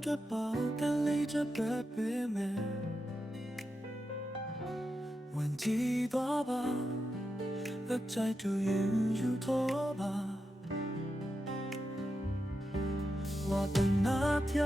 အတွက်ပါကလေးချက်ပဲပေးမယ်ဝင်ကြည့်သွားပါလက်ချိုက်တူရင်ယူတော့ပါဝတ်နာပြ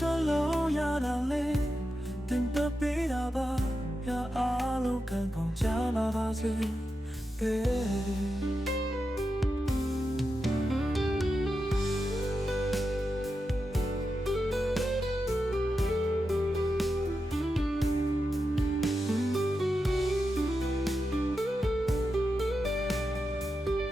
တော့လို့ရတာလေတင်တပေးတာပါ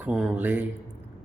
ခွန်လေး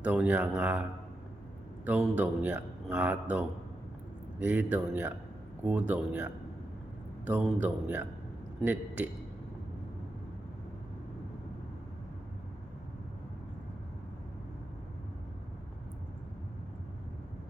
3ည5 3 3ည5 3 4 3ည9 3ည3 3ည1 1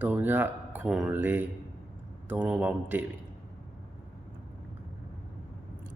တုံညခွန်လေးသုံးလုံးပေါင်း1ပြီ1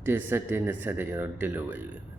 7 20ကျတော့1လို့ပဲယူတယ်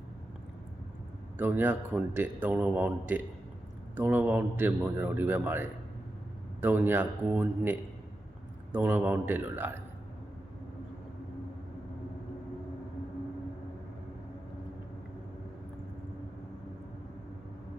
391 3လုံးပေါင်း1 3လုံးပေါင်း1မို့ကျွန်တော်ဒီဘက်မှာလေ392 3လုံးပေါင်း1လို့လာတယ်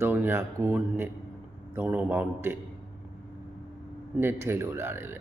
392 3လုံးပေါင်း1နှစ်ထိတ်လို့လာတယ်ဗျ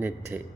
နှစ်ထိတ်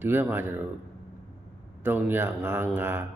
ဒီဘက်မှာကျွန်တော်3ည5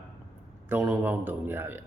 5သုံးလုံးပေါင်း3ညဗျ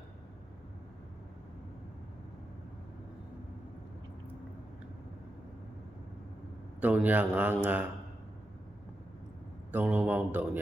3ည5 5သုံးလုံးပေါင်း3ည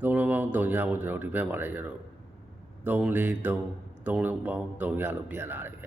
သုံးလုံးပေါင်း3ညကိုကျွန်တော်ဒီဘက်မှာလည်းကျွန်တော်3 4 3သုံးလုံးပေါင်း3ညလို့ပြန်လာတယ်ဗျ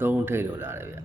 3ထိတ်လို့လာတယ်ဗျ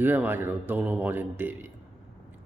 ဒီဘက်မှာကျွန်တော်သုံးလုံးပေါင်းချင်းတစ်ပြီ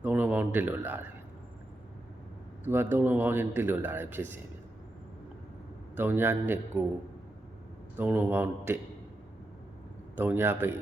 သုံးလုံးပေါင်းတစ်လို့လာတယ်သူကသုံးလုံးပေါင်းချင်းတစ်လို့လာတယ်ဖြစ်စဉ်ဗျ3ည2 9သုံးလုံးပေါင်း1 3ညပိတ်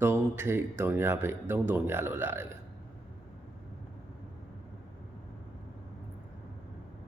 3ထိတ်3ညပိတ်3 3ညလို့လာတယ်ဗျ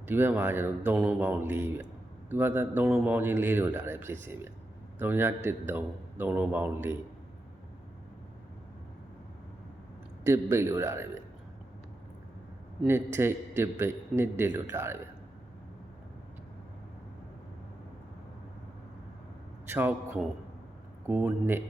ဒီဘက်မှာကျွန်တော်3လုံးပေါင်း4ဗျ သူက3လုံးပေါင်းချင်း4လို့လာတယ်ဖြစ်စဉ်ဗျ3ည1 3 3လုံးပေါင်း4တစ်ပိတ်လို့လာတယ်ဗျနှစ်ထိတ်တစ်ပိတ်နှစ်တစ်လို့လာတယ်ဗျ6ခွန်9နှစ်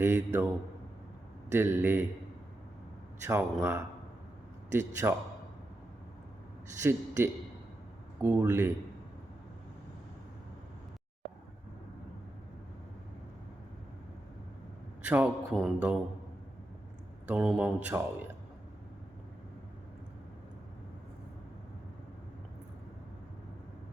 4 3 1 4 6 5 1 6 8 1 9 4 6ခွန်3 3လုံးပေါင်း6ရ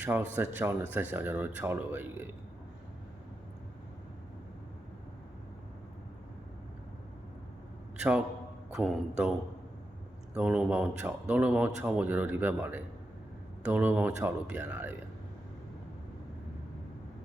66 26ကျွန်တော်6လို့ပဲယူခဲ့6ခွန်3 3လုံးပေါင်း6 3လုံးပေါင်း6ကိုကျွန်တော်ဒီဘက်မှာလဲ3လုံးပေါင်း6လို့ပြန်လာတယ်ဗျ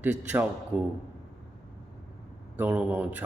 169 3လုံးပေါင်း6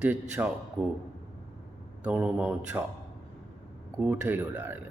ဗျ169 3လုံးပေါင်း6 9ထိတ်လို့လာတယ်ဗျ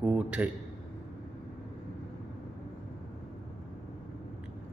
9ထိတ်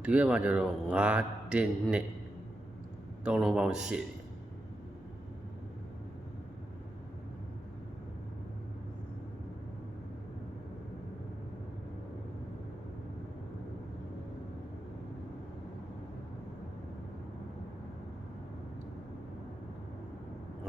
ဒီဘက်မှာကျတော့9တင်းနှစ်3လုံးပေါင်း8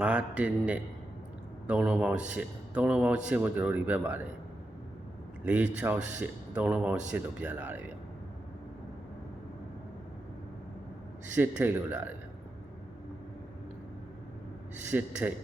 5တင်းနဲ့3လုံးပေါင်း8 3လုံးပေါင်း8ကိုကျွန်တော်ဒီဘက်ပါတယ်4 6 8 3လုံးပေါင်း8လို့ပြန်လာတယ်ဗျ8ထိတ်လို့လာတယ်ဗျ8ထိတ်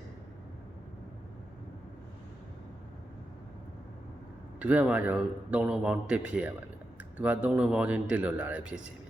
ဒီဘက်မှာကျွန်တော်3လုံးပေါင်း1ဖြစ်ရပါဗျသူက3လုံးပေါင်းချင်း1လို့လာတယ်ဖြစ်စီဗျ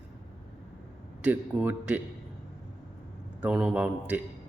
1 9 1 3လုံးပေါင်း1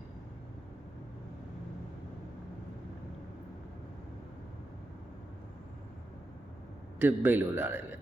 တစ်ပိတ်လို့လာတယ်ဗျ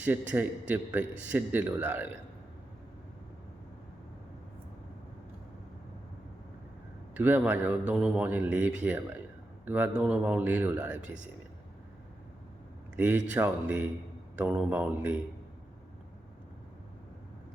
ရှစ်ထိတ်တစ်ပိတ်ရှစ်တစ်လို့လာတယ်ဗျဒီဘက်မှာကျွန်တော်သုံးလုံးပေါင်းချင်း၄ဖြစ်ရမှာဗျသူကသုံးလုံးပေါင်း၄လို့လာတယ်ဖြစ်စဉ်ဗျ၄6 4သုံးလုံးပေါင်း၄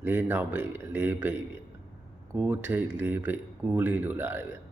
လေးနောက်ပိတ်ဗျလေးပိတ်ဗျကိုးထိတ်လေးပိတ်ကိုးလေးလို့လာတယ်ဗျ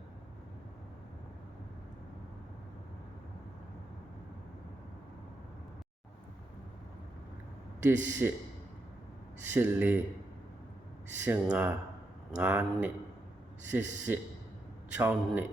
这些雪里，雪啊，眼内，雪雪，草内，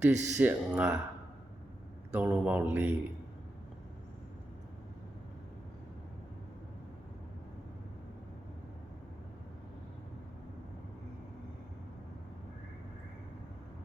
这些啊，都流不离。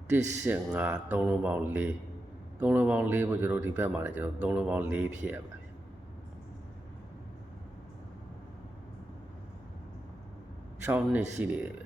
185 3လုံးပေါင်း4 3လုံးပေါင်း4ကိုကျွန်တော်ဒီဘက်မှာလည်းကျွန်တော်3လုံးပေါင်း4ဖြစ်ရပါတယ်6နှစ်ရှိနေတယ်ဗျ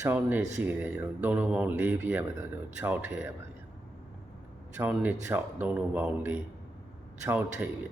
6နှစ်ရှိနေတယ်ကျွန်တော်3လုံးပေါင်း4ဖြစ်ရမယ်ဆိုတော့ကျွန်တော်6ထည့်ရပါဗျ6နှစ်6 3လုံးပေါင်း4 6ထိပ်ဗျ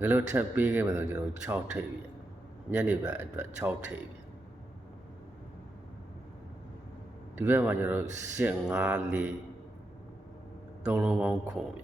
ဒီလိုထပ်ပေးခဲ့မယ်ဆိုကျွန်တော်6ထိပ်ဗျညနေပိုင်းအတွက်6ထိပ်ဗျ ဒီဘက်မှာကျွန်တော်8 5 4သုံးလုံးပေါင်းခွန်ဗျ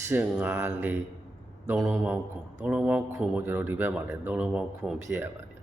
ရှင်၅လေးသုံးလုံးပေါင်းခွန်သုံးလုံးပေါင်းခွန်ကိုကျွန်တော်ဒီဘက်မှာလည်းသုံးလုံးပေါင်းခွန်ဖြစ်ရပါဗျ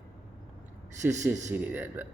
ရှစ်ရှစ်ရှိနေတဲ့အတွက်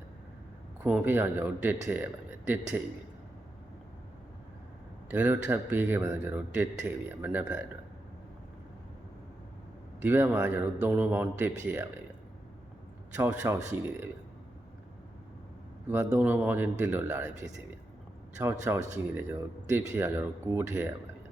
ခွန်ဖြစ်အောင်ကျွန်တော်တစ်ထည့်ရပါဗျတစ်ထည့်ပြီ တကယ်လို့ထပ်ပေးခဲ့ပါဆိုကျွန်တော်တစ်ထည့်ပြီမနှက်ဖက်အတွက်ဒီဘက်မှာကျွန်တော်သုံးလုံးပေါင်းတစ်ဖြစ်ရမယ်ဗျ6 6ရှိနေတယ်ဗျသူကသုံးလုံးပေါင်းချင်းတစ်လွတ်လာတယ်ဖြစ်စီဗျ6 6ရှိနေတယ်ကျွန်တော်တစ်ဖြစ်ရကျွန်တော်9ထည့်ရပါဗျ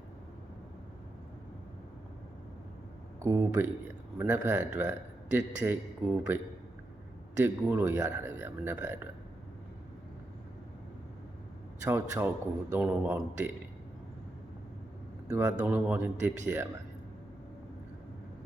9ပိတ်ဗျမနှက်ဖက်အတွက်တစ်ထိတ်9ပိတ်တစ်9လို့ရထားတယ်ဗျမနှက်ဖက်အတွက်669သုံးလုံးပေါင်း1ပြီ သူကသုံးလုံးပေါင်းချင်း1ဖြစ်ရမှာဗျ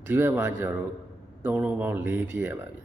ဒီဘက်မှာကျတော့သုံးလုံးပေါင်း4ဖြစ်ရမှာဗျ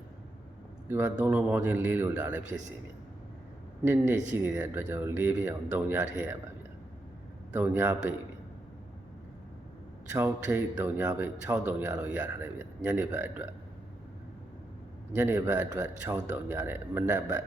သူကသုံးလုံးပေါင်းချင်း4လို့လာလည်းဖြစ်စီဗျနှစ်နှစ်ရှိနေတဲ့အတွက်ကျတော့4ဖြစ်အောင်3ညထည့်ရမှာဗျ3ညပိတ်ပြီ6ထိတ်3ညပိတ်6 3ညလို့ရထားတယ်ဗျညနေဘက်အတွက်ညနေဘက်အတွက်6 3ညတဲ့မနက်ဘက်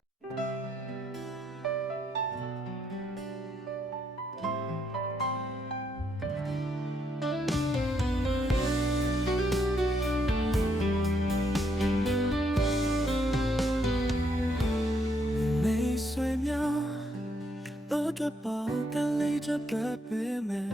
饿着饱，干累着背背面。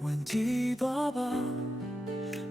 问题多吧，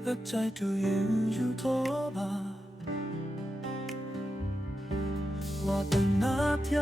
而在度云有多吧。我的那条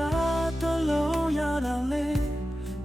的路要哪里？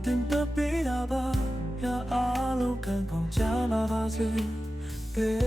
等得比大吧，要阿鲁看空加那把子。没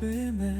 been there.